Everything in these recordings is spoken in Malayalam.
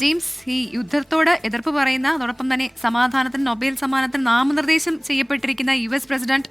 ജെയിംസ് ഈ യുദ്ധത്തോട് എതിർപ്പ് പറയുന്ന അതോടൊപ്പം തന്നെ സമാധാനത്തിന് നൊബേൽ സമ്മാനത്തിന് നാമനിർദ്ദേശം ചെയ്യപ്പെട്ടിരിക്കുന്ന യു എസ് പ്രസിഡന്റ്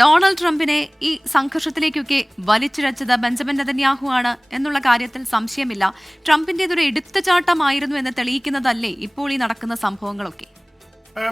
ഡൊണാൾഡ് ട്രംപിനെ ഈ സംഘർഷത്തിലേക്കൊക്കെ വലിച്ചിഴച്ചത് ബെഞ്ചമിൻ നെതന്യാഹു ആണ് എന്നുള്ള കാര്യത്തിൽ സംശയമില്ല. ട്രംപിന്റേതൊരു എടുത്തുചാട്ടമായിരുന്നു എന്ന് തെളിയിക്കുന്നതല്ലേ ഇപ്പോൾ ഈ നടക്കുന്ന സംഭവങ്ങളൊക്കെ?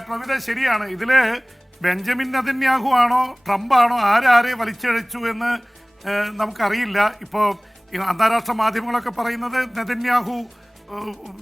പ്രവിത ശരിയാണ്. ഇതിൽ ബെഞ്ചമിൻ നെതന്യാഹു ആണോ ട്രംപ് ആണോ ആരാരെ വലിച്ചിഴച്ചു എന്ന് നമുക്കറിയില്ല. ഇപ്പോൾ അന്താരാഷ്ട്ര മാധ്യമങ്ങളൊക്കെ പറയുന്നത് നെതന്യാഹു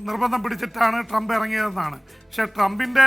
നിർബന്ധം പിടിച്ചിട്ടാണ് ട്രംപ് ഇറങ്ങിയതെന്നാണ്. പക്ഷെ ട്രംപിന്റെ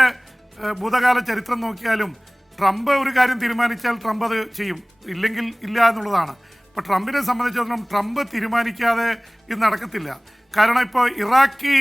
ഭൂതകാല ചരിത്രം നോക്കിയാലും ട്രംപ് ഒരു കാര്യം തീരുമാനിച്ചാൽ ട്രംപ് അത് ചെയ്യും. ഇല്ലെങ്കിൽ ഇല്ല എന്നുള്ളതാണ്. ഇപ്പോൾ ട്രംപിനെ സംബന്ധിച്ചിടത്തോളം ട്രംപ് തീരുമാനിക്കാതെ ഇത് നടക്കത്തില്ല. കാരണം ഇപ്പോൾ ഇറാഖി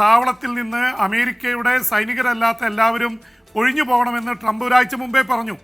താവളത്തിൽ നിന്ന് അമേരിക്കയുടെ സൈനികരല്ലാത്ത എല്ലാവരും ഒഴിഞ്ഞു പോകണമെന്ന് ട്രംപ് ഒരാഴ്ച മുമ്പേ പറഞ്ഞു.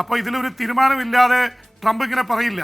അപ്പോൾ ഇതിലൊരു തീരുമാനമില്ലാതെ ട്രംപ് ഇങ്ങനെ പറയില്ല.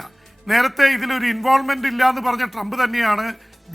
നേരത്തെ ഇതിലൊരു ഇൻവോൾവ്മെന്റ് ഇല്ല എന്ന് പറഞ്ഞ ട്രംപ് തന്നെയാണ്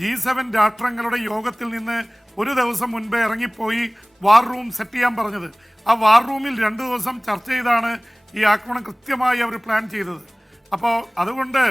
ജി സെവൻ രാഷ്ട്രങ്ങളുടെ യോഗത്തിൽ നിന്ന് ഒരു ദിവസം മുൻപേ ഇറങ്ങിപ്പോയി വാർ റൂം സെറ്റ് ചെയ്യാൻ പറഞ്ഞത്. ആ വാർ റൂമിൽ രണ്ട് ദിവസം ചർച്ച ചെയ്താണ് ഈ ആക്രമണം കൃത്യമായി അവർ പ്ലാൻ ചെയ്തത്. അപ്പോൾ അതുകൊണ്ട്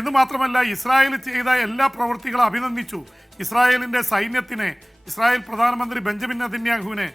എന്ന് മാത്രമല്ല ഇസ്രായേൽ ചെയ്ത എല്ലാ പ്രവൃത്തികളും അഭിനന്ദിച്ചു. ഇസ്രായേലിന്റെ സൈന്യത്തിനെ ഇസ്രായേൽ പ്രധാനമന്ത്രി ബെഞ്ചമിൻ നദിന്യാഹുവിനെ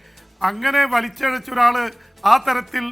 അങ്ങനെ വലിച്ചഴച്ച ഒരാൾ ആ തരത്തിൽ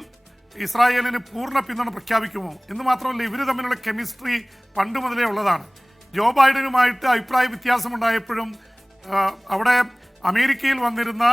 ഇസ്രായേലിന് പൂർണ പിന്തുണ പ്രഖ്യാപിക്കുമോ? എന്ന് മാത്രമല്ല ഇവർ തമ്മിലുള്ള കെമിസ്ട്രി പണ്ട് മുതലേ ഉള്ളതാണ്. ജോ ബൈഡനുമായിട്ട് അഭിപ്രായ വ്യത്യാസമുണ്ടായപ്പോഴും അവിടെ അമേരിക്കയിൽ വന്നിരുന്ന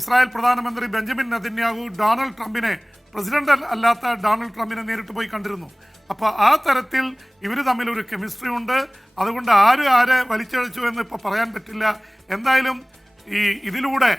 ഇസ്രായേൽ പ്രധാനമന്ത്രി ബെഞ്ചമിൻ നെതന്യാഹു ഡൊണാൾഡ് ട്രംപിനെ പ്രസിഡന്റ് അല്ലാത്ത ഡൊണാൾഡ് ട്രംപിനെ നേരിട്ട് പോയി കണ്ടിരുന്നു. അപ്പോൾ ആ തരത്തിൽ ഇവർ തമ്മിൽ ഒരു കെമിസ്ട്രി ഉണ്ട്. അതുകൊണ്ട് ആര് ആരെ വലിച്ചഴച്ചു എന്ന് ഇപ്പോൾ പറയാൻ പറ്റില്ല. എന്തായാലും ഈ ഇതിലൂടെ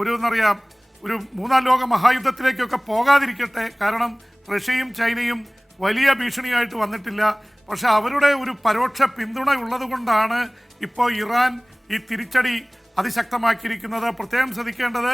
ഒരു എന്നറിയാം ഒരു മൂന്നാം ലോക മഹായുദ്ധത്തിലേക്കൊക്കെ പോകാതിരിക്കട്ടെ. കാരണം റഷ്യയും ചൈനയും വലിയ ഭീഷണിയായിട്ട് വന്നിട്ടില്ല. പക്ഷെ അവരുടെ ഒരു പരോക്ഷ പിന്തുണ ഉള്ളതുകൊണ്ടാണ് ഇപ്പോൾ ഇറാൻ ഈ തിരിച്ചടി അതിശക്തമാക്കിയിരിക്കുന്നത്. പ്രത്യേകം ശ്രദ്ധിക്കേണ്ടത്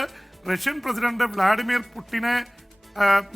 റഷ്യൻ പ്രസിഡന്റ് വ്ളാഡിമിർ പുട്ടിനെ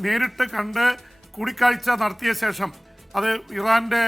നേരിട്ട് കണ്ട് കൂടിക്കാഴ്ച നടത്തിയ ശേഷം അത് ഇറാന്റെ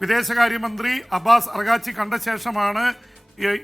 വിദേശകാര്യമന്ത്രി അബ്ബാസ് അർഗാച്ചി കണ്ട ശേഷമാണ്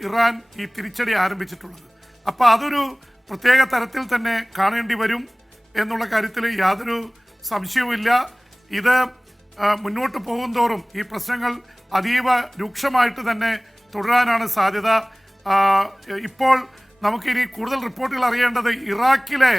ഇറാൻ ഈ തിരിച്ചടി ആരംഭിച്ചിട്ടുള്ളത്. അപ്പോൾ അതൊരു പ്രത്യേക തരത്തിൽ തന്നെ കാണേണ്ടി വരും എന്നുള്ള കാര്യത്തിൽ യാതൊരു സംശയവുമില്ല. ഇത് ആ, പോകും തോറും ഈ പ്രശ്നങ്ങൾ അതീവ രൂക്ഷമായിട്ട് തന്നെ തുടരാനാണ് സാധ്യത. ഇപ്പോൾ നമുക്കിനി കൂടുതൽ റിപ്പോർട്ടുകൾ അറിയേണ്ടത് ഇറാഖിലെ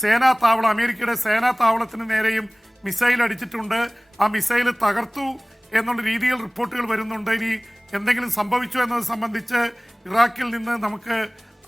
സേനാ താവളം അമേരിക്കയുടെ സേനാ താവളത്തിന് നേരെയും മിസൈൽ അടിച്ചിട്ടുണ്ട്. ആ മിസൈൽ തകർത്തു എന്നുള്ള രീതിയിൽ റിപ്പോർട്ടുകൾ വരുന്നുണ്ട് ഇനി എന്തെങ്കിലും സംഭവിച്ചു എന്നത് സംബന്ധിച്ച് ഇറാഖിൽ നിന്ന് നമുക്ക്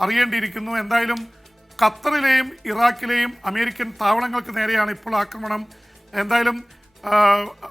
അറിയേണ്ടിയിരിക്കുന്നു. എന്തായാലും ഖത്തറിലെയും ഇറാഖിലെയും അമേരിക്കൻ താവളങ്ങൾക്ക് നേരെയാണ് ഇപ്പോൾ ആക്രമണം. എന്തായാലും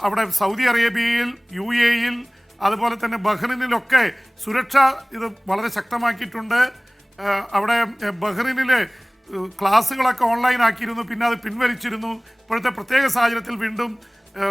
അവിടെ സൗദി അറേബ്യയിൽ യു എയിൽ അതുപോലെ തന്നെ ബഹ്റിനിലൊക്കെ സുരക്ഷ ഇത് വളരെ ശക്തമാക്കിയിട്ടുണ്ട്. അവിടെ ബഹ്റിനിൽ ക്ലാസ്സുകളൊക്കെ ഓൺലൈൻ ആക്കിയിരുന്നു പിന്നെ അത് പിൻവലിച്ചിരുന്നു. ഇപ്പോഴത്തെ പ്രത്യേക സാഹചര്യത്തിൽ വീണ്ടും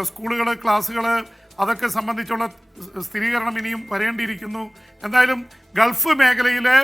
സ്കൂളുകൾ ക്ലാസ്സുകൾ അതൊക്കെ സംബന്ധിച്ചുള്ള സ്ഥിരീകരണം ഇനിയും വരേണ്ടിയിരിക്കുന്നു. എന്തായാലും ഗൾഫ് മേഖലയിലെ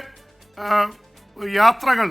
യാത്രകൾ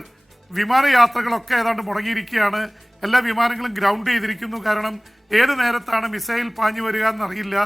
വിമാനയാത്രകളൊക്കെ ഏതാണ്ട് മുടങ്ങിയിരിക്കുകയാണ്. എല്ലാ വിമാനങ്ങളും ഗ്രൗണ്ട് ചെയ്തിരിക്കുന്നു. കാരണം ഏത് നേരത്താണ് മിസൈൽ പാഞ്ഞു വരിക എന്നറിയില്ല.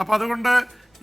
അപ്പോൾ അതുകൊണ്ട്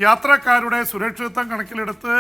യാത്രക്കാരുടെ സുരക്ഷിതത്വം കണക്കിലെടുത്ത്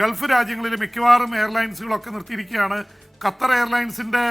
ഗൾഫ് രാജ്യങ്ങളിലെ മിക്കവാറും എയർലൈൻസുകളൊക്കെ നിർത്തിയിരിക്കുകയാണ്. ഖത്തർ എയർലൈൻസിന്റെ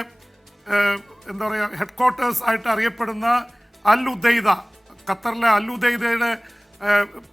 എന്താ പറയുക ഹെഡ് ക്വാർട്ടേഴ്സ് ആയിട്ട് അറിയപ്പെടുന്ന അൽ ഉദൈദ. ഖത്തറിലെ അൽ ഉദൈദയുടെ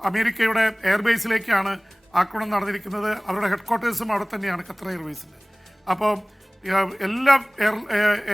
അമേരിക്കയുടെ എയർബേസിലേക്കാണ് ആക്രമണം നടന്നിരിക്കുന്നത്. അവരുടെ ഹെഡ് ക്വാർട്ടേഴ്സും അവിടെ തന്നെയാണ് ഖത്തർ എയർവേസിന്റെ അപ്പോൾ എല്ലാ എയർ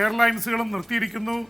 എയർലൈൻസുകളും നിർത്തിയിരിക്കുന്നു.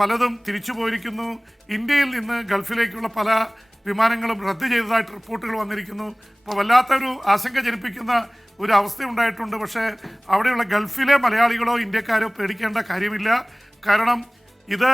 പലതും തിരിച്ചു പോയിരിക്കുന്നു. ഇന്ത്യയിൽ നിന്ന് ഗൾഫിലേക്കുള്ള പല വിമാനങ്ങളും റദ്ദ് ചെയ്തതായിട്ട് റിപ്പോർട്ടുകൾ വന്നിരിക്കുന്നു. അപ്പോൾ വല്ലാത്തൊരു ആശങ്ക ജനിപ്പിക്കുന്ന ഒരു അവസ്ഥ ഉണ്ടായിട്ടുണ്ട്. പക്ഷേ അവിടെയുള്ള ഗൾഫിലെ മലയാളികളോ ഇന്ത്യക്കാരോ പേടിക്കേണ്ട കാര്യമില്ല. കാരണം ഇത്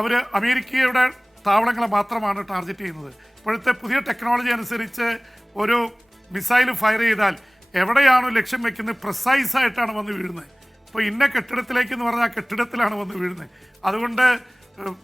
അവർ അമേരിക്കയുടെ താവളങ്ങളെ മാത്രമാണ് ടാർഗറ്റ് ചെയ്യുന്നത്. ഇപ്പോഴത്തെ പുതിയ ടെക്നോളജി അനുസരിച്ച് ഒരു മിസൈൽ ഫയർ ചെയ്താൽ എവിടെയാണോ ലക്ഷ്യം വെക്കുന്നത് പ്രിസൈസ് ആയിട്ടാണ് വന്ന് വീഴുന്നത്. ഇപ്പോൾ ഇന്ന കെട്ടിടത്തിലേക്ക് എന്ന് പറഞ്ഞാൽ കെട്ടിടത്തിലാണ് വന്ന് വീഴുന്നത്. അതുകൊണ്ട്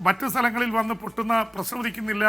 മറ്റു സ്ഥലങ്ങളിൽ വന്ന് പൊട്ടുന്ന പ്രശ്നം ഉദിക്കുന്നില്ല.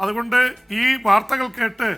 അതുകൊണ്ട് ഈ വാർത്തകൾ കേട്ട്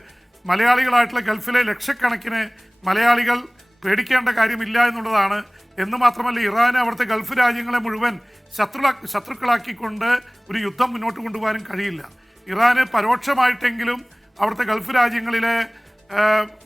മലയാളികളായിട്ടുള്ള ഗൾഫിലെ ലക്ഷക്കണക്കിന് മലയാളികൾ പേടിക്കേണ്ട കാര്യമില്ല എന്നുള്ളതാണ്. എന്ന് മാത്രമല്ല ഇറാൻ അവിടുത്തെ ഗൾഫ് രാജ്യങ്ങളെ മുഴുവൻ ശത്രു ശത്രുക്കളാക്കിക്കൊണ്ട് ഒരു യുദ്ധം മുന്നോട്ട് കൊണ്ടുപോകാനും കഴിയില്ല. ഇറാന് പരോക്ഷമായിട്ടെങ്കിലും അവിടുത്തെ ഗൾഫ് രാജ്യങ്ങളിലെ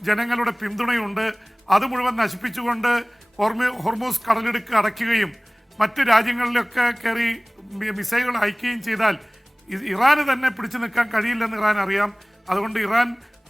ജനങ്ങളുടെ പിന്തുണയുണ്ട്. അത് മുഴുവൻ നശിപ്പിച്ചുകൊണ്ട് ഹോർമി ഹോർമോസ് കടലിടുക്ക് അടയ്ക്കുകയും മറ്റ് രാജ്യങ്ങളിലൊക്കെ കയറി മിസൈലുകൾ അയക്കുകയും ചെയ്താൽ ഇറാന് തന്നെ പിടിച്ചു നിൽക്കാൻ കഴിയില്ലെന്ന് ഇറാൻ അറിയാം. അതുകൊണ്ട് ഇറാൻ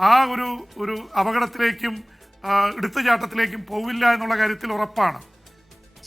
ആ ഒരു ഒരു അപകടത്തിലേക്കും എടുത്തുചാട്ടത്തിലേക്കും പോവില്ല എന്നുള്ള കാര്യത്തിൽ ഉറപ്പാണ്.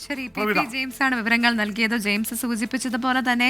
ശരി പി പി ജെയിംസ് ആണ് വിവരങ്ങൾ നൽകിയത്. ജെയിംസ് സൂചിപ്പിച്ചതുപോലെ തന്നെ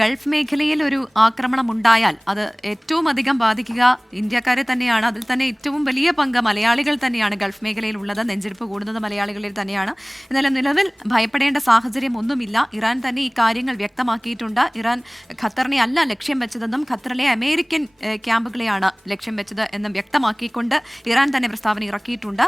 ഗൾഫ് മേഖലയിൽ ഒരു ആക്രമണം ഉണ്ടായാൽ അത് ഏറ്റവും അധികം ബാധിക്കുക ഇന്ത്യക്കാരെ തന്നെയാണ്. അതിൽ തന്നെ ഏറ്റവും വലിയ പങ്ക് മലയാളികൾ തന്നെയാണ് ഗൾഫ് മേഖലയിൽ ഉള്ളത്. നെഞ്ചിരിപ്പ് കൂടുന്നത് മലയാളികളിൽ തന്നെയാണ്. എന്നാലും നിലവിൽ ഭയപ്പെടേണ്ട സാഹചര്യം ഒന്നുമില്ല. ഇറാൻ തന്നെ ഈ കാര്യങ്ങൾ വ്യക്തമാക്കിയിട്ടുണ്ട്. ഇറാൻ ഖത്തറിനെ അല്ല ലക്ഷ്യം വെച്ചതെന്നും ഖത്തറിലെ അമേരിക്കൻ ക്യാമ്പുകളെയാണ് ലക്ഷ്യം വെച്ചത് എന്നും വ്യക്തമാക്കിക്കൊണ്ട് ഇറാൻ തന്നെ പ്രസ്താവന ഇറക്കിയിട്ടുണ്ട്.